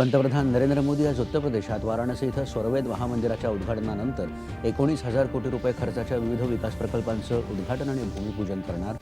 पंतप्रधान नरेंद्र मोदी आज उत्तर प्रदेशात वाराणसी इथं स्वरवेद महामंदिराच्या उद्घाटनानंतर एकोणीस हजार कोटी रुपये खर्चाच्या विविध विकास प्रकल्पांचं उद्घाटन आणि भूमिपूजन करणार.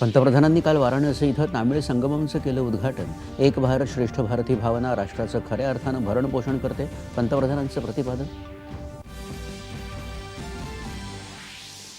पंतप्रधानांनी काल वाराणसी इथं तामिळ संगममचं केलं उद्घाटन. एक भारत श्रेष्ठ भारत ही भावना राष्ट्राचं खऱ्या अर्थानं भरणपोषण करते. पंतप्रधानांचं प्रतिपादन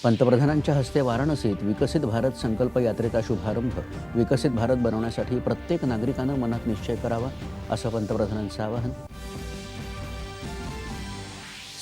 पंतप्रधानांच्या हस्ते वाराणसीत विकसित भारत संकल्प यात्रेचा शुभारंभ. विकसित भारत बनवण्यासाठी प्रत्येक नागरिकानं मनात निश्चय करावा असं पंतप्रधानांचं आवाहन.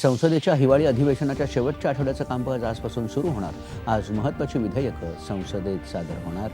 संसदेच्या हिवाळी अधिवेशनाच्या शेवटच्या आठवड्याचं कामकाज आजपासून सुरू होणार. आज महत्त्वाची विधेयकं संसदेत सादर होणार.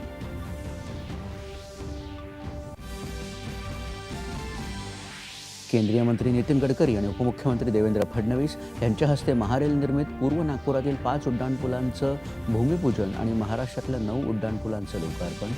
केंद्रीय मंत्री नितीन गडकरी आणि उपमुख्यमंत्री देवेंद्र फडणवीस यांच्या हस्ते महारेल निर्मित पूर्व नागपुरातील पाच उड्डाणपुलांचं भूमिपूजन आणि महाराष्ट्रातल्या नऊ उड्डाणपुलांचं लोकार्पण.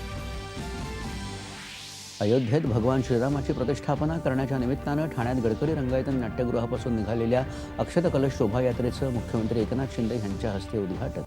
अयोध्येत भगवान श्रीरामाची प्रतिष्ठापना करण्याच्या निमित्तानं ठाण्यात गडकरी रंगायतन नाट्यगृहापासून निघालेल्या अक्षतकलश शोभायात्रेचं मुख्यमंत्री एकनाथ शिंदे यांच्या हस्ते उद्घाटन.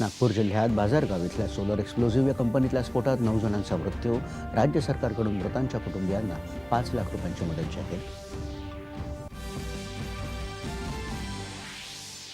नागपूर जिल्ह्यात बाजारगाव इथल्या सोलर एक्सप्लोझिव्ह या कंपनीतल्या स्फोटात नऊ जणांचा मृत्यू. राज्य सरकारकडून मृतांच्या कुटुंबियांना पाच लाख रुपयांची मदत जाहीर.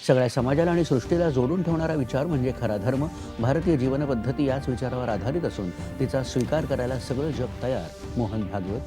सगळ्या समाजाला आणि सृष्टीला जोडून ठेवणारा विचार म्हणजे खरा धर्म. भारतीय जीवनपद्धती याच विचारावर आधारित असून तिचा स्वीकार करायला सगळं जग तयार. मोहन भागवत.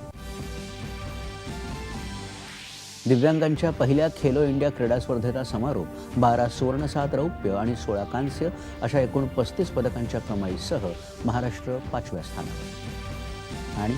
दिव्यांगांच्या पहिल्या खेलो इंडिया क्रीडा स्पर्धेचा समारोप बारा सुवर्ण सात रौप्य आणि सोळा कांस्य अशा एकूण पस्तीस पदकांच्या कमाईसह महाराष्ट्र पाचव्या स्थानावर. आणि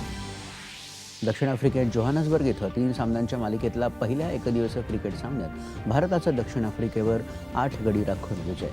दक्षिण आफ्रिकेत जोहानसबर्ग इथं तीन सामन्यांच्या मालिकेतला पहिल्या एकदिवसीय क्रिकेट सामन्यात भारताचा दक्षिण आफ्रिकेवर आठ गडी राखून विजय.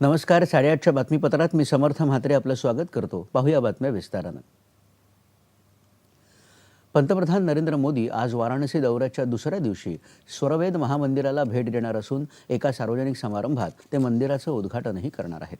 नमस्कार साडेआठच्या बातमीपत्रात मी समर्थ म्हात्रे आपलं स्वागत करतो. पाहूया बातम्या विस्तारानं. पंतप्रधान नरेंद्र मोदी आज वाराणसी दौऱ्याच्या दुसऱ्या दिवशी स्वरवेद महामंदिराला भेट देणार असून एका सार्वजनिक समारंभात ते मंदिराचं उद्घाटनही करणार आहेत.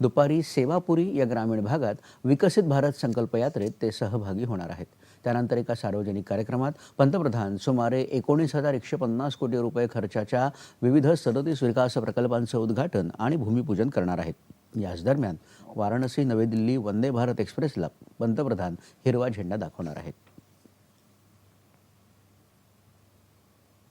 दुपारी सेवापुरी या ग्रामीण भागात विकसित भारत संकल्प यात्रेत ते सहभागी होणार आहेत. त्यानंतर एका सार्वजनिक कार्यक्रमात पंतप्रधान सुमारे एकोणीस हजार एकशे पन्नास कोटी रुपये खर्चाच्या विविध सदतीस विकास प्रकल्पांचं उद्घाटन आणि भूमिपूजन करणार आहेत. याच दरम्यान वाराणसी नवी दिल्ली वंदे भारत एक्सप्रेसला पंतप्रधान हिरवा झेंडा दाखवणार आहेत.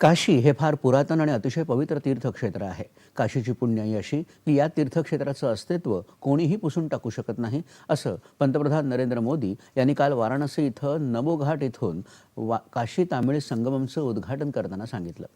काशी हे फार पुरातन आणि अतिशय पवित्र तीर्थक्षेत्र आहे. काशीची पुण्याई अशी की या तीर्थक्षेत्राचं अस्तित्व कोणीही पुसून टाकू शकत नाही असं पंतप्रधान नरेंद्र मोदी यांनी काल वाराणसी इथं नमोघाट इथून वा काशी तामिळ संगममचं उद्घाटन करताना सांगितलं.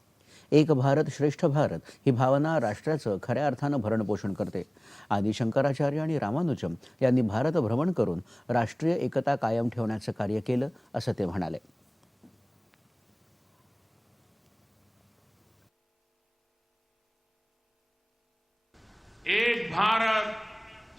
एक भारत श्रेष्ठ भारत ही भावना राष्ट्राचं खऱ्या अर्थानं भरणपोषण करते. आदी शंकराचार्य आणि रामानुजम यांनी भारत भ्रमण करून राष्ट्रीय एकता कायम ठेवण्याचं कार्य केलं असं ते म्हणाले. भारत,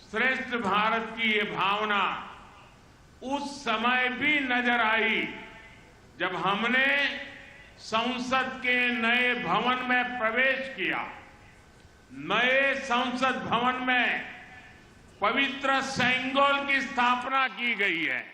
श्रेष्ठ भारत की ये भावना उस समय भी नज़र आई जब हमने संसद के नए भवन में प्रवेश किया। नए संसद भवन में पवित्र सेंगोल की स्थापना की गई है।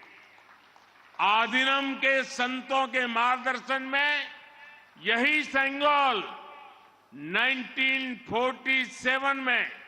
आदिनम के संतों के मार्गदर्शन में यही सेंगोल 1947 में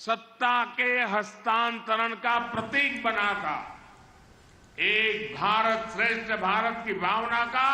सत्ता के हस्तांतरण का प्रतीक बना था। एक भारत श्रेष्ठ भारत की भावना का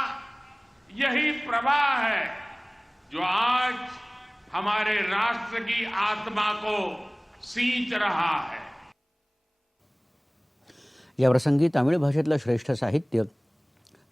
यही प्रवाह है जो आज हमारे राष्ट्र की आत्मा को सींच रहा है। या प्रसंगी तामिळ भाषेतलं श्रेष्ठ साहित्य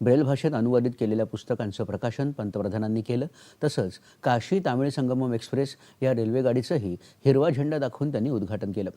ब्रेल भाषेत अनुवादित केलेल्या पुस्तकांचं प्रकाशन पंतप्रधानांनी केलं. तसंच काशी तामिळ संगमम एक्सप्रेस या रेल्वेगाडीचंही हिरवा झेंडा दाखवून त्यांनी उद्घाटन केलं.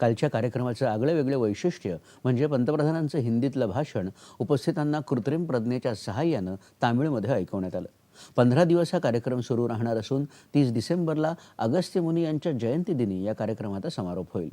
कालच्या कार्यक्रमाचं आगळं वेगळं वैशिष्ट्य म्हणजे पंतप्रधानांचं हिंदीतलं भाषण उपस्थितांना कृत्रिम प्रज्ञेच्या सहाय्यानं तामिळमध्ये ऐकवण्यात आलं. पंधरा दिवस हा कार्यक्रम सुरू राहणार असून तीस डिसेंबरला अगस्त्य मुनी यांच्या जयंतीदिनी या कार्यक्रमाचा समारोप होईल.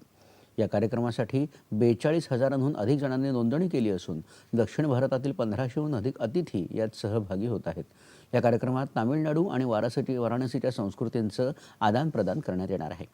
या कार्यक्रमासाठी बेचाळीस हजारांहून अधिक जणांनी नोंदणी केली असून दक्षिण भारतातील पंधराशेहून अधिक अतिथी यात सहभागी होत आहेत. या कार्यक्रमात तामिळनाडू आणि वाराणसी वाराणसीच्या संस्कृतींचं आदानप्रदान करण्यात येणार आहे.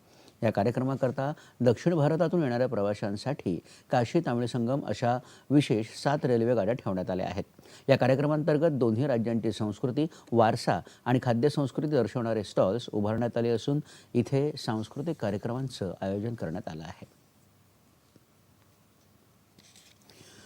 या कार्यक्रमाकरता दक्षिण भारतातून येणाऱ्या प्रवाशांसाठी काशी तामिळ संगम अशा विशेष सात रेल्वे गाड्या ठेवण्यात आल्या आहेत. या कार्यक्रमांतर्गत दोन्ही राज्यांची संस्कृती वारसा आणि खाद्यसंस्कृती दर्शवणारे स्टॉल्स उभारण्यात आले असून इथे सांस्कृतिक कार्यक्रमांचं आयोजन करण्यात आलं आहे.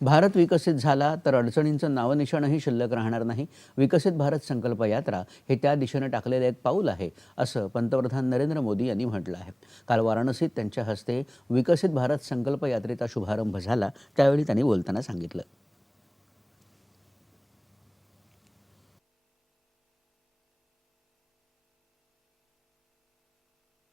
भारत विकसित झाला तर अडचणींचं नावनिशाणही शिल्लक राहणार नाही. विकसित भारत संकल्प यात्रा हे त्या दिशेनं टाकलेलं एक पाऊल आहे असं पंतप्रधान नरेंद्र मोदी यांनी म्हटलं आहे. काल वाराणसीत त्यांच्या हस्ते विकसित भारत संकल्प यात्रेचा शुभारंभ झाला त्यावेळी त्यांनी बोलताना सांगितलं.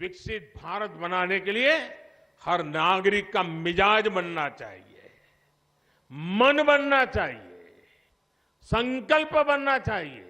विकसित भारत बनाने के लिए हर नागरिक का मिजाज बनना चाहिए। मन बनना चाहिए, संकल्प बनना चाहिए।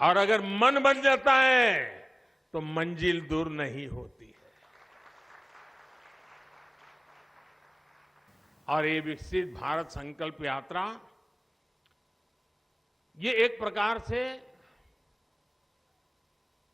और अगर मन बन जाता है तो मंजिल दूर नहीं होती है। और ये विकसित भारत संकल्प यात्रा, ये एक प्रकार से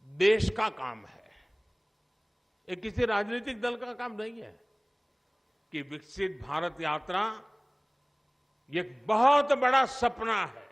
देश का काम है। ये किसी राजनीतिक दल का काम नहीं है कि विकसित भारत यात्रा ये बहुत बड़ा सपना है,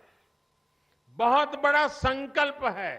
बहुत बड़ा संकल्प है,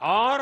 और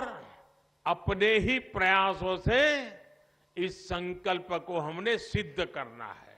अपने ही प्रयासों से इस संकल्प को हमने सिद्ध करना है।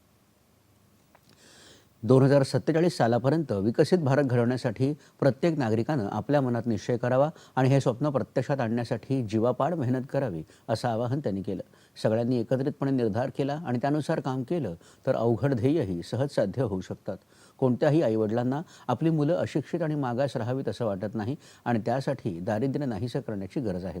दोन हजार सत्तेचाळीस सालापर्यंत विकसित भारत घडवण्यासाठी प्रत्येक नागरिकानं आपल्या मनात निश्चय करावा आणि हे स्वप्न प्रत्यक्षात आणण्यासाठी जीवापाड मेहनत करावी असं आवाहन त्यांनी केलं. सगळ्यांनी एकत्रितपणे निर्धार केला आणि त्यानुसार काम केलं तर अवघड ध्येयही सहज साध्य होऊ शकतात. कोणत्याही आईवडिलांना आपली मुलं अशिक्षित आणि मागास राहावीत असं वाटत नाही आणि त्यासाठी दारिद्र्य नाहीसं करण्याची गरज आहे.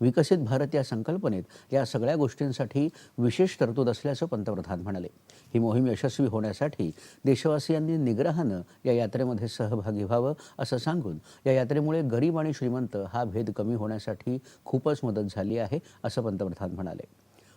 विकसित भारत या संकल्पनेत या सगळ्या गोष्टींसाठी विशेष तरतूद असल्याचं पंतप्रधान म्हणाले. ही मोहीम यशस्वी होण्यासाठी देशवासियांनी निग्रहानं या यात्रेमध्ये सहभागी व्हावं असं सांगून या यात्रेमुळे गरीब आणि श्रीमंत हा भेद कमी होण्यासाठी खूपच मदत झाली आहे असं पंतप्रधान म्हणाले.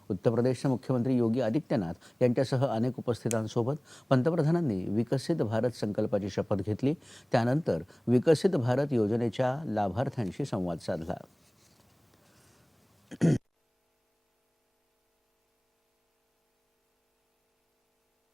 उत्तर प्रदेशचे मुख्यमंत्री योगी आदित्यनाथ यांच्यासह अनेक उपस्थितांसोबत पंतप्रधानांनी विकसित भारत संकल्पाची शपथ घेतली. त्यानंतर विकसित भारत योजनेच्या लाभार्थ्यांशी संवाद साधला.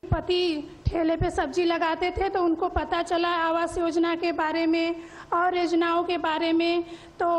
पति ठेले पे सब्ज़ी लगाते थे तो उनको पता चला आवास योजना के बारे में और योजनाओं के बारे में। तो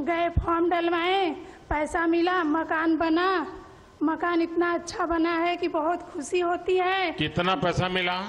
गए फॉर्म डलवाए पैसा मिला मकान बना। मकान इतना अच्छा बना है कि बहुत खुशी होती है। कितना पैसा मिला?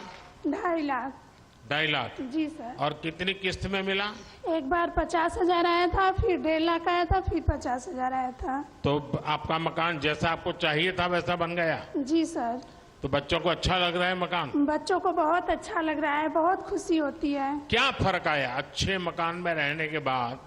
ढाई लाख। ढाई लाख। जी सर। और कितनी किस्त में मिला? एक बार पचास हज़ार आया था फिर डेढ़ लाख आया था फिर पचास हज़ार आया था। तो आपका मकान जैसा आपको चाहिए था वैसा बन गया? जी सर। तो बच्चों को अच्छा लग रहा है मकान? बच्चों को बहुत अच्छा लग रहा है बहुत खुशी होती है। क्या फ़र्क आया अच्छे मकान में रहने के बाद?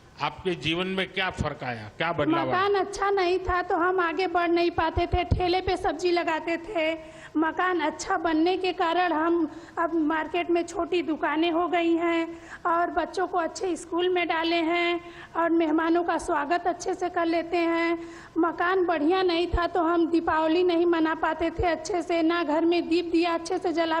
आपके जीवन में क्या फ़र्क आया? क्या बदलाव मकान अच्छा नहीं था तो हम आगे बढ़ नहीं पाते थे ठेले पे सब्ज़ी लगाते थे मकान अच्छा बनने के कारण हम अब मार्केट में छोटी दुकानें हो गई हैं और बच्चों को अच्छे स्कूल में डाले हैं और मेहमानों का स्वागत अच्छे से कर लेते हैं। मकान बढ़िया नहीं था तो हम दीपावली नहीं मना पाते थे अच्छे से, ना घर में दीप दिया अच्छे से जला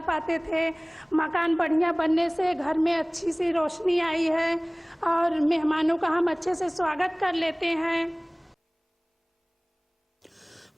पाते थे। मकान बढ़िया बनने से घर में अच्छी सी रोशनी आई है और मेहमानों का हम अच्छे से स्वागत कर लेते हैं।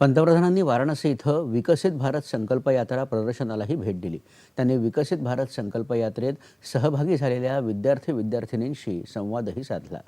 पंतप्रधानांनी वाराणसी इथं विकसित भारत संकल्प यात्रा प्रदर्शनालाही भेट दिली. त्यांनी विकसित भारत संकल्प यात्रेत सहभागी झालेल्या विद्यार्थी विद्यार्थिनींशी संवादही साधला.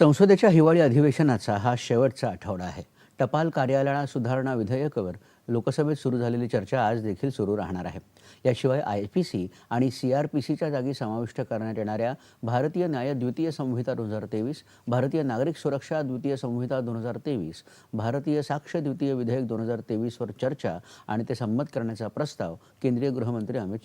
संसदेच्या हिवाळी अधिवेशनाचा हा शेवटचा आठवडा आहे. टपाल कार्यालयाला सुधारणा विधेयकावर लोकसभेत सुरू झालेली चर्चा आज देखील सुरू राहणार आहे. याशिवाय आय पी सी आणि सी आर पी सीच्या जागी समाविष्ट करण्यात येणाऱ्या भारतीय न्याय द्वितीय संहिता दोन हजार तेवीस भारतीय नागरिक सुरक्षा द्वितीय संहिता दोन हजार तेवीस भारतीय साक्ष द्वितीय विधेयक दोन हजार तेवीसवर चर्चा आणि ते संमत करण्याचा प्रस्ताव केंद्रीय गृहमंत्री अमित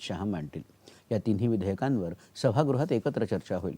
शहा मांडतील. या तिन्ही विधेयकांवर सभागृहात एकत्र चर्चा होईल.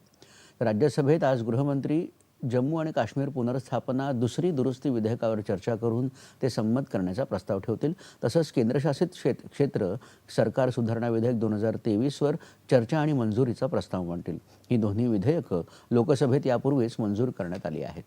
राज्यसभेत आज गृहमंत्री जम्मू आणि काश्मीर पुनर्स्थापना दुसरी दुरुस्ती विधेयकावर चर्चा करून ते संमत करण्याचा प्रस्ताव ठेवतील. तसंच केंद्रशासित क्षेत क्षेत्र सरकार सुधारणा विधेयक दोन हजार तेवीसवर चर्चा आणि मंजुरीचा प्रस्ताव मांडतील. ही दोन्ही विधेयकं लोकसभेत यापूर्वीच मंजूर करण्यात आली आहेत.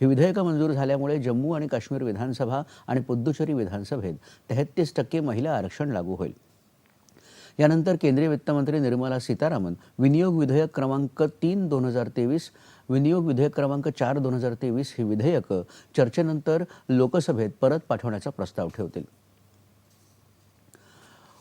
ही विधेयकं मंजूर झाल्यामुळे जम्मू आणि काश्मीर विधानसभा आणि पुद्दुचेरी विधानसभेत तेहत्तीस टक्के महिला आरक्षण लागू होईल. यानंतर केंद्रीय वित्तमंत्री निर्मला सीतारामन विनियोग विधेयक क्रमांक तीन दोन हजार तेवीस विनियोग विधेयक क्रमांक चार दोन हजार तेवीस ही विधेयकं चर्चेनंतर लोकसभेत परत पाठवण्याचा प्रस्ताव ठेवतील.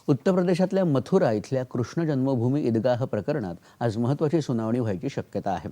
उत्तर प्रदेशातल्या मथुरा इथल्या कृष्ण जन्मभूमी ईदगाह प्रकरणात आज महत्त्वाची सुनावणी व्हायची शक्यता आहे.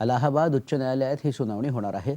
अलाहाबाद उच्च न्यायालयात ही सुनावणी होणार आहे.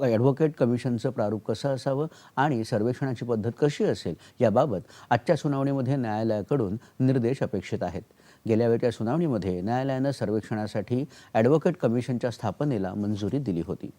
ॲडव्होकेट कमिशनचं प्रारूप कसं असावं आणि सर्वेक्षणाची पद्धत कशी असेल याबाबत आजच्या सुनावणीमध्ये न्यायालयाकडून निर्देश अपेक्षित आहेत. गेल्या वेळच्या सुनावणीमध्ये न्यायालयानं सर्वेक्षणासाठी ॲडव्होकेट कमिशनच्या स्थापनेला मंजुरी दिली होती.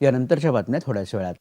यानंतरच्या बातम्या थोड्याच वेळात.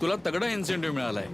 तुला तगडा इन्सेंटिव्ह मिळालाय.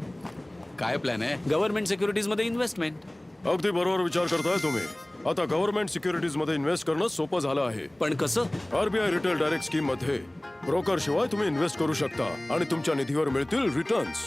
काय प्लॅन आहे? गव्हर्नमेंट सिक्युरिटीजमध्ये इन्व्हेस्टमेंट अगदी बरोबर विचार करताय तुम्ही. आता गव्हर्नमेंट सिक्युरिटीजमध्ये इन्व्हेस्ट करणं सोपं झालं आहे. पण कसं? आरबीआय रिटेल डायरेक्ट स्कीममध्ये ब्रोकर शिवाय तुम्ही इन्व्हेस्ट करू शकता आणि तुमच्या निधीवर मिळतील रिटर्न्स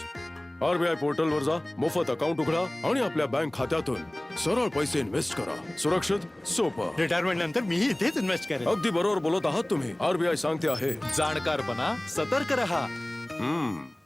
आरबीआय पोर्टल वर जा मोफत अकाउंट उघडा आणि आपल्या बँक खात्यातून सरळ पैसे इन्व्हेस्ट करा. सुरक्षित सोपं. रिटायरमेंट नंतर मीही इथेच इन्व्हेस्ट करेन. अगदी बरोबर बोलत आहात तुम्ही. आरबीआय सांगते आहे. जाणकारपणा सतर्क रहा. हम्म.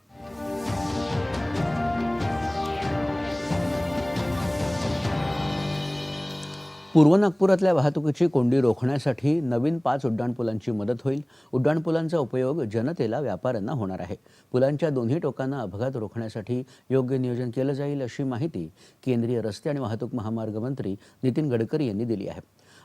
पूर्व नागपुरातल्या वाहतुकीची कोंडी रोखण्यासाठी नवीन पाच उड्डाणपुलांची मदत होईल. उड्डाणपुलांचा उपयोग जनतेला व्यापाऱ्यांना होणार आहे. पुलांच्या दोन्ही टोकांना अपघात रोखण्यासाठी योग्य नियोजन केलं जाईल अशी माहिती केंद्रीय रस्ते आणि वाहतूक महामार्ग मंत्री नितीन गडकरी यांनी दिली आहे.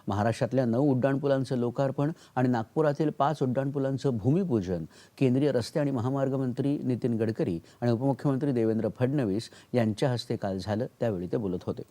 महाराष्ट्रातल्या नऊ उड्डाणपुलांचं लोकार्पण आणि नागपुरातील पाच उड्डाणपुलांचं भूमिपूजन केंद्रीय रस्ते आणि महामार्ग मंत्री नितीन गडकरी आणि उपमुख्यमंत्री देवेंद्र फडणवीस यांच्या हस्ते काल झालं. त्यावेळी ते बोलत होते.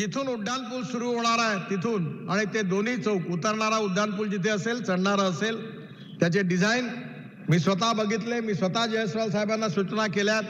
जिथून उड्डाणपूल सुरू होणार आहे तिथून. आणि ते दोन्ही चौक उतरणारा उड्डाणपूल जिथे असेल चढणारा असेल त्याचे डिझाईन मी स्वतः बघितले. मी स्वतः जयस्वाल साहेबांना सूचना केल्यात.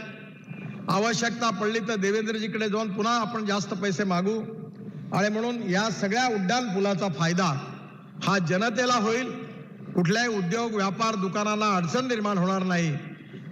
आवश्यकता पडली तर देवेंद्रजीकडे जाऊन पुन्हा आपण जास्त पैसे मागू. आणि म्हणून या सगळ्या उड्डाणपुलाचा फायदा हा जनतेला होईल. कुठल्याही उद्योग व्यापार दुकानांना अडचण निर्माण होणार नाही.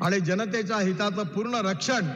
आणि जनतेच्या हिताचं पूर्ण रक्षण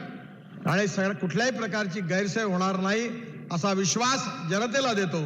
आणि सगळ्या कुठल्याही प्रकारची गैरसोय होणार नाही. असा विश्वास जनतेला देतो.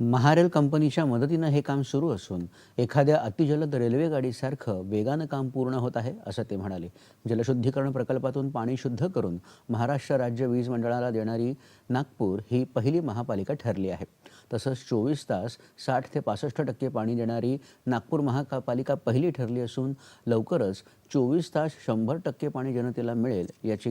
महारेल कंपनीच्या मदतीनं हे काम सुरू असून एखाद्या अतिजलद रेल्वे गाडीसारखं वेगानं काम पूर्ण होत आहे असं ते म्हणाले. जलशुद्धीकरण प्रकल्पातून पाणी शुद्ध करून महाराष्ट्र राज्य वीज मंडळाला देणारी नागपूर ही पहिली महापालिका ठरली आहे. तसंच चोवीस तास साठ ते पासष्ट टक्के पाणी देणारी नागपूर महापालिका पहिली ठरली असून लवकरच चोवीस तास शंभर टक्के पाणी जनतेला मिळेल याची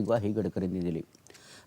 ग्वाही गडकरींनी दिली.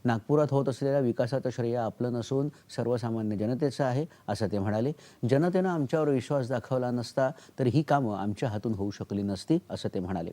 नागपुरात होत असलेल्या विकासाचं श्रेय आपलं नसून सर्वसामान्य जनतेचं आहे असं ते म्हणाले. जनतेनं आमच्यावर विश्वास दाखवला नसता तर ही कामं आमच्या हातून होऊ शकली नसती असं ते म्हणाले.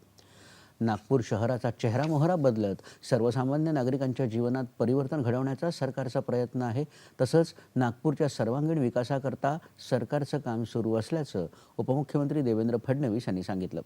नागपूर शहराचा चेहरामोहरा बदलत सर्वसामान्य नागरिकांच्या जीवनात परिवर्तन घडवण्याचा सरकारचा प्रयत्न आहे. तसंच नागपूरच्या सर्वांगीण विकासाकरता सरकारचं काम सुरू असल्याचं उपमुख्यमंत्री देवेंद्र फडणवीस यांनी सांगितलं.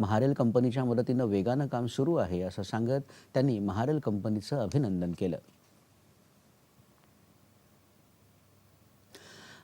महारेल कंपनीच्या मदतीनं वेगानं काम सुरू आहे असं सांगत त्यांनी महारेल कंपनीचं अभिनंदन केलं.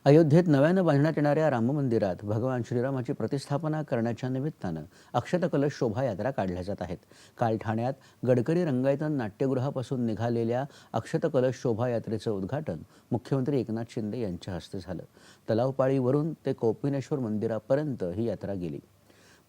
अयोध्येत नव्यानं बांधण्यात येणाऱ्या राम मंदिरात भगवान श्रीरामाची प्रतिस्थापना करण्याच्या निमित्तानं अक्षतकलश शोभायात्रा काढल्या जात आहेत. काल ठाण्यात गडकरी रंगायतन नाट्यगृहापासून निघालेल्या अक्षतकलश शोभायात्रेचं उद्घाटन मुख्यमंत्री एकनाथ शिंदे यांच्या हस्ते झालं. तलावपाळीवरून ते कोपिनेश्वर मंदिरापर्यंत ही यात्रा गेली.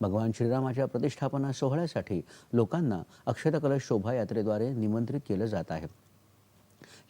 भगवान श्रीरामाच्या प्रतिष्ठापना सोहळ्यासाठी लोकांना अक्षतकलश शोभायात्रेद्वारे निमंत्रित केलं जात आहे.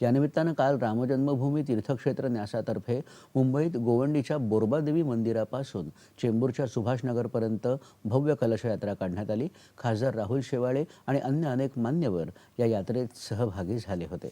यानिमित्तानं काल रामजन्मभूमी तीर्थक्षेत्र न्यासातर्फे मुंबईत गोवंडीच्या बोरबादेवी मंदिरापासून चेंबूरच्या सुभाषनगरपर्यंत भव्य कलशयात्रा काढण्यात आली. खासदार राहुल शेवाळे आणि अन्य अनेक मान्यवर या यात्रेत सहभागी झाले होते.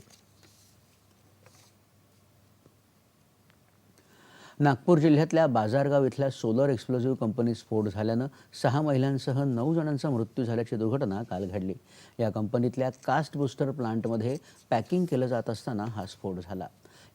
नागपूर जिल्ह्यातल्या बाजारगाव इथल्या सोलर एक्सप्लोजिव्ह कंपनीत स्फोट झाल्यानं सहा महिलांसह नऊ जणांचा मृत्यू झाल्याची दुर्घटना काल घडली. या कंपनीतल्या कास्ट बुस्टर प्लांटमध्ये पॅकिंग केलं जात असताना हा स्फोट झाला.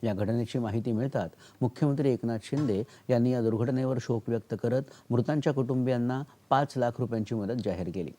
या घटनेची माहिती मिळतात मुख्यमंत्री एकनाथ शिंदे यांनी या दुर्घटनेवर शोक व्यक्त करत मृतांच्या कुटुंबियांना पाच लाख रुपयांची मदत जाहीर केली.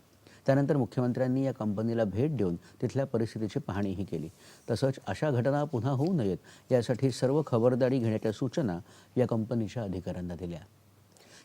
त्यानंतर मुख्यमंत्र्यांनी या कंपनीला भेट देऊन तिथल्या परिस्थितीची पाहणीही केली. तसंच अशा घटना पुन्हा होऊ नयेत यासाठी सर्व खबरदारी घेण्याच्या सूचना या कंपनीच्या अधिकाऱ्यांना दिल्या.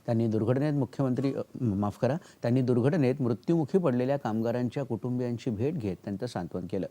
त्यांनी दुर्घटनेत मुख्यमंत्री माफ करा त्यांनी दुर्घटनेत मृत्युमुखी पडलेल्या कामगारांच्या कुटुंबियांची भेट घेत त्यांचं सांत्वन केलं.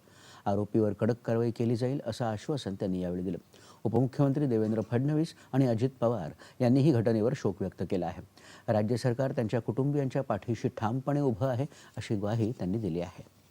आरोपीवर कडक कारवाई केली जाईल असं आश्वासन त्यांनी यावेळी दिलं. उपमुख्यमंत्री देवेंद्र फडणवीस आणि अजित पवार यांनीही घटनेवर शोक व्यक्त केला आहे. राज्य सरकार त्यांच्या कुटुंबियांच्या पाठीशी ठामपणे उभं आहे अशी ग्वाही त्यांनी दिली आहे.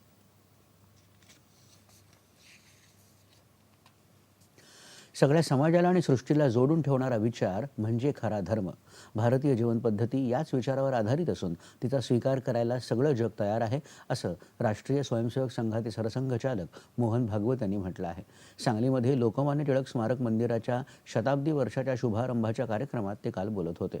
सगळ्या समाजाला आणि सृष्टीला जोडून ठेवणारा विचार म्हणजे खरा धर्म. भारतीय जीवनपद्धती याच विचारावर आधारित असून तिचा स्वीकार करायला सगळं जग तयार आहे असं राष्ट्रीय स्वयंसेवक संघाचे सरसंघचालक मोहन भागवत यांनी म्हटलं आहे. सांगलीमध्ये लोकमान्य टिळक स्मारक मंदिराच्या शताब्दी वर्षाच्या शुभारंभाच्या कार्यक्रमात ते काल बोलत होते.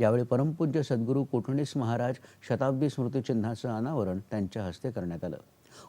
यावेळी परमपूज्य सद्गुरू कोटणीस महाराज शताब्दी स्मृतिचिन्हाचं अनावरण त्यांच्या हस्ते करण्यात आलं.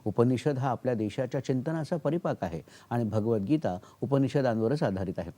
उपनिषद हा आपल्या देशाच्या चिंतनाचा परिपाक आहे आणि भगवद्गीता उपनिषदांवरच आधारित आहे.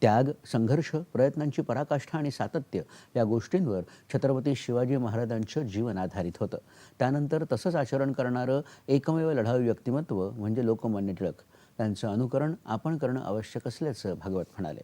त्याग संघर्ष प्रयत्नांची पराकाष्ठा आणि सातत्य या गोष्टींवर छत्रपती शिवाजी महाराजांचं जीवन आधारित होतं. त्यानंतर तसंच आचरण करणारं एकमेव लढाऊ व्यक्तिमत्व म्हणजे लोकमान्य टिळक. त्यांचं अनुकरण आपण करणं आवश्यक असल्याचं भागवत म्हणाले.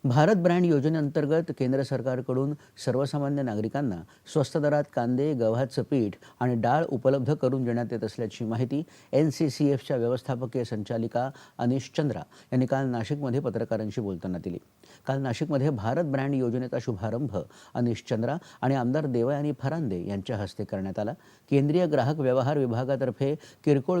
भारत ब्रँड योजनेअंतर्गत केंद्र सरकारकडून सर्वसामान्य नागरिकांना स्वस्त दरात कांदे गव्हाचं पीठ आणि डाळ उपलब्ध करून देण्यात येत असल्याची माहिती एन सी सी एफच्या व्यवस्थापकीय संचालिका अनिश चंद्रा यांनी काल नाशिकमध्ये पत्रकारांशी बोलताना दिली. काल नाशिकमध्ये भारत ब्रँड योजनेचा शुभारंभ अनिश चंद्रा आणि आमदार देवयानी फरांदे यांच्या हस्ते करण्यात आला. केंद्रीय ग्राहक व्यवहार विभागातर्फे किरकोळ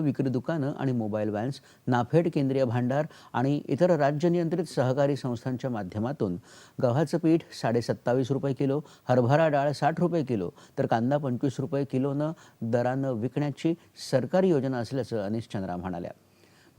विक्री दुकानं आणि मोबाईल व्हॅन्स नाफेड केंद्रीय भांडार आणि इतर राज्य नियंत्रित सहकारी संस्थांच्या माध्यमातून गव्हाचं पीठ साडेसत्तावीस रुपये किलो हरभरा डाळ साठ रुपये किलो तर कांदा पंचवीस रुपये किलोनं दरानं विकण्याची सरकारी योजना असल्याचं अनिश चंद्रा म्हणाल्या.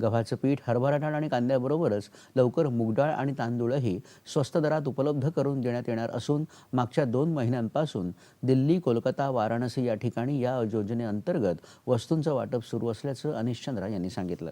गव्हाचं पीठ हरभरा डाळ आणि कांद्याबरोबरच लवकर मुगडाळ आणि तांदूळही स्वस्त दरात उपलब्ध करून देण्यात येणार असून मागच्या दोन महिन्यांपासून दिल्ली कोलकाता वाराणसी या ठिकाणी या योजनेअंतर्गत वस्तूंचं वाटप सुरू असल्याचं अनिश चंद्रा यांनी सांगितलं.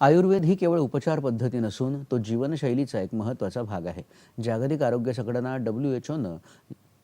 आयुर्वेद ही केवळ उपचार पद्धती नसून तो जीवनशैलीचा एक महत्त्वाचा भाग आहे. जागतिक आरोग्य संघटना डब्ल्यू एच ओनं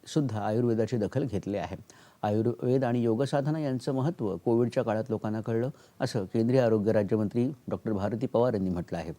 सुद्धा आयुर्वेदाची दखल घेतली आहे. आयुर्वेद आणि योगसाधना यांचं महत्त्व कोविडच्या काळात लोकांना कळलं असं केंद्रीय आरोग्य राज्यमंत्री डॉक्टर भारती पवार यांनी म्हटलं आहे.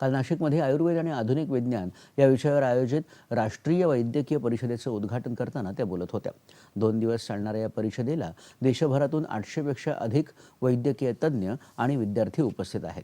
काल नाशिकमध्ये आयुर्वेद आणि आधुनिक विज्ञान या विषयावर आयोजित राष्ट्रीय वैद्यकीय परिषदेचं उद्घाटन करताना त्या बोलत होत्या. दोन दिवस चालणाऱ्या या परिषदेला देशभरातून आठशेपेक्षा अधिक वैद्यकीय तज्ज्ञ आणि विद्यार्थी उपस्थित आहेत.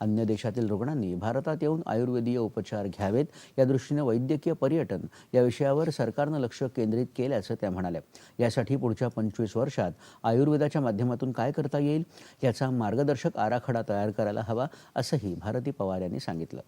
अन्य देशातील रुग्णांनी भारतात येऊन आयुर्वेदीय उपचार घ्यावेत. या दृष्टीनं वैद्यकीय पर्यटन या विषयावर सरकारनं लक्ष केंद्रित केल्याचं त्या म्हणाल्या. यासाठी पुढच्या पंचवीस वर्षात आयुर्वेदाच्या माध्यमातून काय करता येईल? याचा मार्गदर्शक आराखडा तयार करायला हवा असंही भारती पवार यांनी सांगितलं.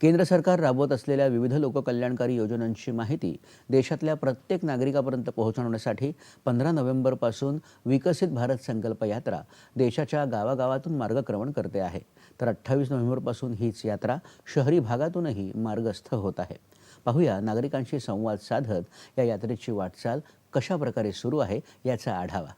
केंद्र सरकार राबवत असलेल्या विविध लोककल्याणकारी योजनांची माहिती देशातल्या प्रत्येक नागरिकापर्यंत पोहोचवण्यासाठी पंधरा नोव्हेंबरपासून विकसित भारत संकल्प यात्रा देशाच्या गावागावातून मार्गक्रमण करते आहे. तर अठ्ठावीस नोव्हेंबरपासून हीच यात्रा शहरी भागातूनही मार्गस्थ होत आहे. पाहूया नागरिकांशी संवाद साधत या यात्रेची वाटचाल कशा प्रकारे सुरू आहे याचा आढावा.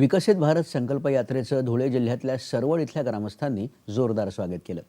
विकसित भारत संकल्प यात्रेचं धुळे जिल्ह्यातल्या सरवड इथल्या ग्रामस्थांनी जोरदार स्वागत केलं.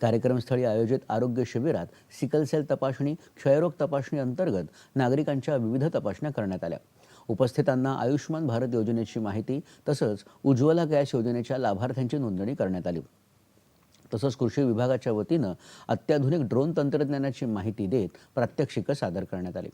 कार्यक्रमस्थळी आयोजित आरोग्य शिबिरात सिकल सेल तपासणी क्षयरोग तपासणी अंतर्गत नागरिकांच्या विविध तपासण्या करण्यात आल्या. उपस्थितांना आयुष्यमान भारत योजनेची माहिती तसंच उज्ज्वला गॅस योजनेच्या लाभार्थ्यांची नोंदणी करण्यात आली. तसंच कृषी विभागाच्या वतीनं अत्याधुनिक ड्रोन तंत्रज्ञानाची माहिती देत प्रात्यक्षिकं सादर करण्यात आली.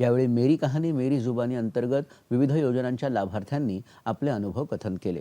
यावेळी मेरी कहाणी मेरी जुबानी अंतर्गत विविध योजनांच्या लाभार्थ्यांनी आपले अनुभव कथन केले.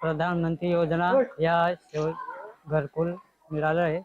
प्रधानमंत्री योजना या घरकुल मिळालं आहे.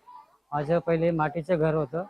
माझं पहिले मातीचं घर होतं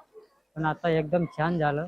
पण आता एकदम छान झालं.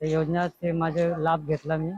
ते माझे लाभ घेतला मी.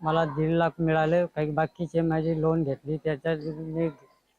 मला दीड लाख मिळाले काही बाकीचे माझी लोन घेतली त्याच्या मी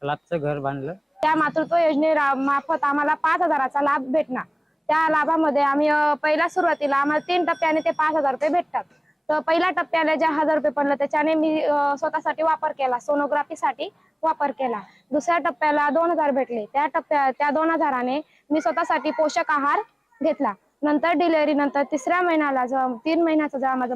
लाभचं घर बांधलं. त्या मातृत्व योजने मार्फत आम्हाला पाच हजाराचा लाभ भेटणार. त्या लाभामध्ये आम्ही पहिल्या सुरुवातीला आम्हाला तीन टप्प्याने ते पाच हजार रुपये भेटतात. तर पहिल्या टप्प्याला ज्या हजार रुपये पडलं त्याच्याने मी स्वतःसाठी वापर केला सोनोग्राफीसाठी वापर केला. दुसऱ्या टप्प्याला दोन हजार भेटले. त्या टप्प्या त्या दोन हजाराने मी स्वतःसाठी पोषक आहार घेतला. नंतर डिलेवरी नंतर तिसऱ्या महिन्याला जेव्हा तीन महिन्याचा जेव्हा माझा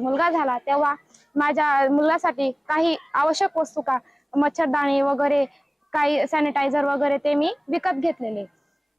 मुलगा झाला तेव्हा माझ्या मुलासाठी काही आवश्यक वस्तू का मच्छरदाणी वगैरे काही सॅनिटायझर वगैरे ते मी विकत घेतलेले.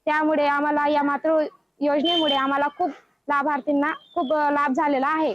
त्यामुळे आम्हाला या मातृ योजनेमुळे आम्हाला खूप लाभार्थींना खूप लाभ झालेला आहे.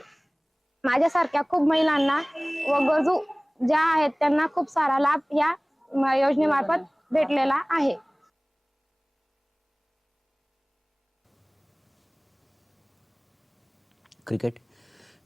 माझ्यासारख्या खूप महिलांना व गरजू ज्या आहेत त्यांना खूप सारा लाभ या योजनेमार्फत भेटलेला आहे. क्रिकेट.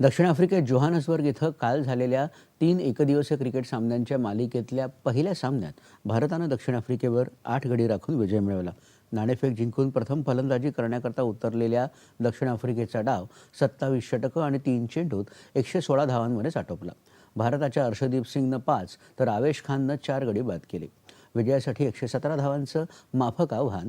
दक्षिण आफ्रिकेत जोहानसबर्ग इथं काल झालेल्या तीन एकदिवसीय क्रिकेट सामन्यांच्या मालिकेतल्या पहिल्या सामन्यात भारतानं दक्षिण आफ्रिकेवर आठ गडी राखून विजय मिळवला. नाणेफेक जिंकून प्रथम फलंदाजी करण्याकरता उतरलेल्या दक्षिण आफ्रिकेचा डाव सत्तावीस षटकं आणि तीन चेंडूत एकशे सोळा धावांमध्ये साठवला भारताच्या अर्षदीप सिंगनं पाच तर आवेश खाननं चार गडी बाद केले. विजयासाठी एकशे सतरा धावांचं माफक आव्हान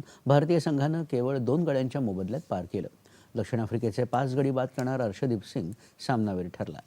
भारतीय संघानं केवळ दोन गड्यांच्या मोबदल्यात पार केलं. दक्षिण आफ्रिकेचे पाच गडी बाद करणारा अर्षदीप सिंग सामनावीर ठरला.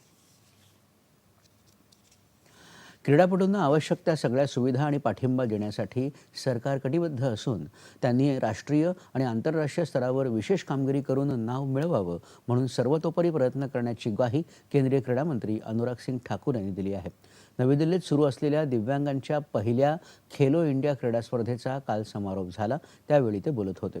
क्रीडापटूंना आवश्यक त्या सगळ्या सुविधा आणि पाठिंबा देण्यासाठी सरकार कटिबद्ध असून त्यांनी राष्ट्रीय आणि आंतरराष्ट्रीय स्तरावर विशेष कामगिरी करून नाव मिळवावं म्हणून सर्वतोपरी प्रयत्न करण्याची ग्वाही केंद्रीय क्रीडा मंत्री अनुराग सिंग ठाकूर यांनी दिली आहे. नवी दिल्लीत सुरू असलेल्या दिव्यांगांच्या पहिल्या खेलो इंडिया क्रीडा स्पर्धेचा काल समारोप झाला. त्यावेळी ते बोलत होते.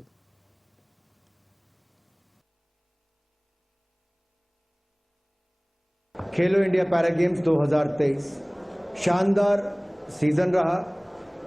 खेलो इंडिया पैरा गेम्स 2023 शानदार सीज़न रहा।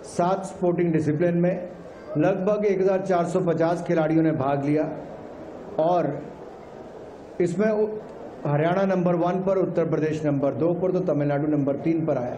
सात स्पोर्टिंग डिसिप्लिन में लगभग 1450 खिलाड़ियों ने भाग लिया। और इसमें हरियाणा नंबर वन पर, उत्तर प्रदेश नंबर दो पर तो तमिलनाडु नंबर तीन पर आया।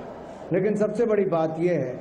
लेकिन सबसे बड़ी बात यह है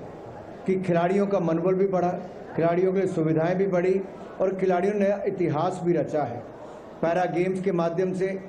कि खिलाड़ियों का मनोबल भी बढ़ा, खिलाड़ियों के लिए सुविधाएँ भी बढ़ी और खिलाड़ियों ने इतिहास भी रचा है। पैरा गेम्स के माध्यम से,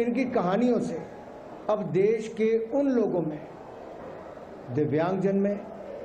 इनकी कहानियों से अब देश के उन लोगों में दिव्यांगजन में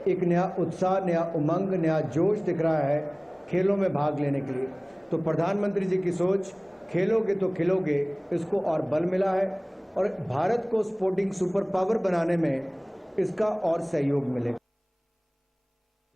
एक नया उत्साह, नया उमंग, नया जोश दिख रहा है खेलों में भाग लेने के लिए। तो प्रधानमंत्री जी की सोच, खेलोगे तो खिलोगे, इसको और बल मिला है। और भारत को स्पोर्टिंग सुपर पावर बनाने में इसका और सहयोग मिलेगा।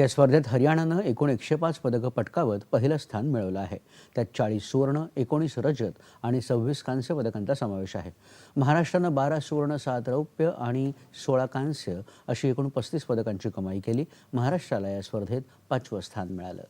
या स्पर्धेत हरियाणानं एकूण एकशे पाच पदकं पटकावत पहिलं स्थान मिळवलं आहे. त्यात चाळीस सुवर्ण एकोणीस रजत आणि सव्वीस कांस्य पदकांचा समावेश आहे. महाराष्ट्रानं बारा सुवर्ण सात रौप्य आणि सोळा कांस्य अशी एकूण पस्तीस पदकांची कमाई केली. महाराष्ट्राला या स्पर्धेत पाचवं स्थान मिळालं.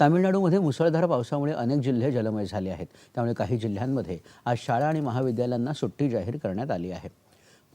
तामिळनाडूमध्ये मुसळधार पावसामुळे अनेक जिल्हे जलमय झाले आहेत. त्यामुळे काही जिल्ह्यांमध्ये आज शाळा आणि महाविद्यालयांना सुट्टी जाहीर करण्यात आली आहे.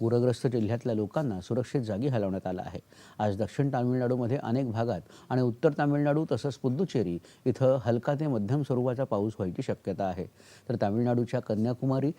पूरग्रस्त जिल्ह्यातल्या लोकांना सुरक्षित जागी हलवण्यात आलं आहे. आज दक्षिण तामिळनाडूमध्ये अनेक भागात आणि उत्तर तामिळनाडू तसंच पुद्दुचेरी इथं हलका ते मध्यम स्वरूपाचा पाऊस व्हायची शक्यता आहे. तर तामिळनाडूच्या कन्याकुमारी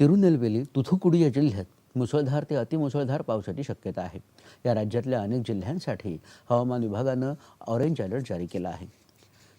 तिरुनेलवेली तुथुकुडी या जिल्ह्यात मुसळधार ते अतिमुसळधार पावसाची शक्यता आहे. या राज्यातल्या अनेक जिल्ह्यांसाठी हवामान विभागानं ऑरेंज अलर्ट जारी केला आहे.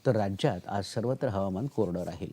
तर राज्यात आज सर्वत्र हवामान कोरडं राहील.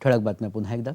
ठळक बातम्या पुन्हा एकदा.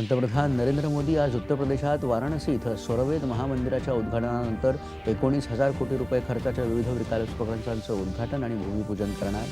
पंतप्रधान नरेंद्र मोदी आज उत्तर प्रदेशात वाराणसी इथं स्वरवेद महामंदिराच्या उद्घाटनानंतर एकोणीस हजार कोटी रुपये खर्चाच्या विविध विकास प्रकल्पांचं उद्घाटन आणि भूमिपूजन करणार.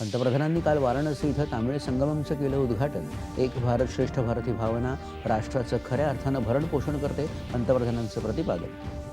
पंतप्रधानांनी काल वाराणसी इथं तामिळ संगममचं केलं उद्घाटन. एक भारत श्रेष्ठ भारत ही भावना राष्ट्राचं खऱ्या अर्थानं भरणपोषण करते पंतप्रधानांचं प्रतिपादन.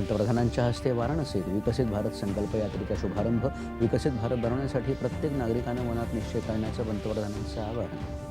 पंतप्रधानांच्या हस्ते वाराणसीत विकसित भारत संकल्प यात्रेचा शुभारंभ विकसित भारत बनवण्यासाठी प्रत्येक नागरिकानं मनात निश्चय करण्याचं पंतप्रधानांचं आवाहन.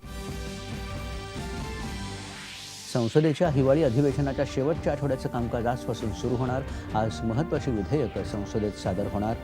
संसदेच्या हिवाळी अधिवेशनाच्या शेवटच्या आठवड्याचं कामकाज आजपासून सुरू होणार. आज महत्त्वाची विधेयकं संसदेत सादर होणार.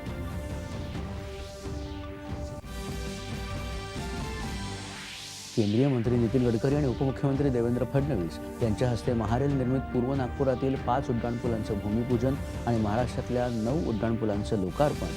केंद्रीय मंत्री नितीन गडकरी आणि उपमुख्यमंत्री देवेंद्र फडणवीस यांच्या हस्ते महारेल निर्मित पूर्व नागपुरातील पाच उड्डाणपुलांचं भूमिपूजन आणि महाराष्ट्रातल्या नऊ उड्डाणपुलांचं लोकार्पण.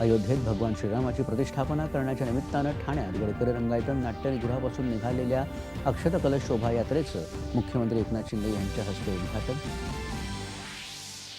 अयोध्येत भगवान श्रीरामाची प्रतिष्ठापना करण्याच्या निमित्तानं ठाण्यात गडकरी रंगायतन नाट्यगृहापासून निघालेल्या अक्षत कलश शोभायात्रेचं मुख्यमंत्री एकनाथ शिंदे यांच्या हस्ते उद्घाटन.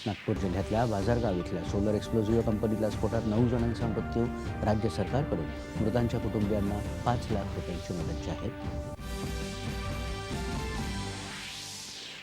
नागपूर जिल्ह्यातल्या बाजारगाव इथल्या सोलर एक्सप्लोझिव्ह कंपनीतल्या स्फोटात नऊ जणांचा मृत्यू राज्य सरकारकडून. मृतांच्या कुटुंबियांना पाच लाख रुपयांची मदत जाहीर.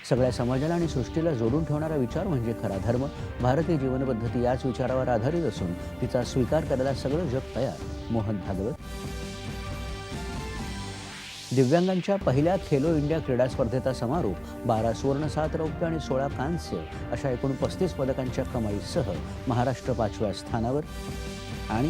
सगळ्या समाजाला आणि सृष्टीला जोडून ठेवणारा विचार म्हणजे खरा धर्म. भारतीय जीवनपद्धती याच विचारावर आधारित असून तिचा स्वीकार करायला सगळं जग तयार. मोहन भागवत. दिव्यांगांच्या पहिल्या खेलो इंडिया क्रीडा स्पर्धेचा समारोप बारा सुवर्ण सात रौप्य आणि सोळा कांस्य अशा एकूण पस्तीस पदकांच्या कमाईसह महाराष्ट्र पाचव्या स्थानावर आणि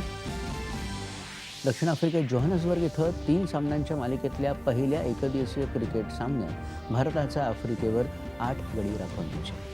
दक्षिण आफ्रिकेत जोहानसबर्ग इथं तीन सामन्यांच्या मालिकेतल्या पहिल्या एकदिवसीय क्रिकेट सामन्यात भारताचा आफ्रिकेवर आठ गडी राखून विजय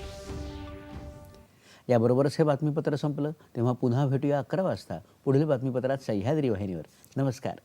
याबरोबरच हे बातमीपत्र संपलं. तेव्हा पुन्हा भेटूया अकरा वाजता. पुढील बातमीपत्रात सह्याद्री वाहिनीवर. नमस्कार.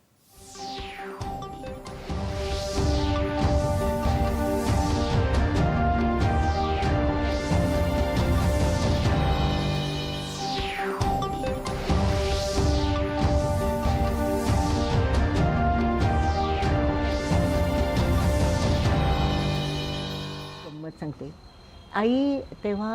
आई तेव्हा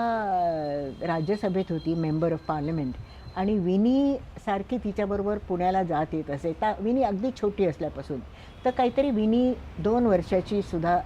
राज्यसभेत होती मेंबर ऑफ पार्लमेंट आणि विनी सारखी तिच्याबरोबर पुण्याला जात येत असे. त्या विनी अगदी छोटी असल्यापासून. तर काहीतरी विनी दोन वर्षाची सुद्धा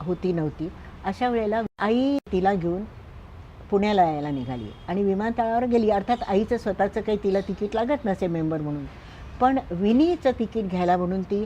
होती नव्हती. अशा वेळेला आई तिला घेऊन पुण्याला यायला निघाली. आणि विमानतळावर गेली. अर्थात आईचं स्वतःचं काही तिला तिकीट लागत नसे मेंबर म्हणून. पण विनीचं तिकीट घ्यायला म्हणून ती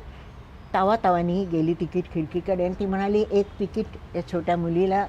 तावातावानी गेली तिकीट खिडकीकडे आणि ती म्हणाली एक तिकीट या छोट्या मुलीला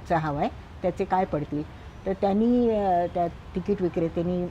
चं हवं आहे त्याचे काय पडतील? तर त्यांनी त्या तिकीट विक्रेत्यांनी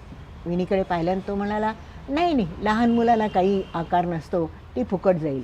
विनीकडे पाहिलं आणि तो म्हणाला नाही नाही लहान मुलाला काही आकार नसतो ती फुकट जाईल.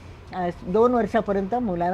दोन वर्षापर्यंत मुलाला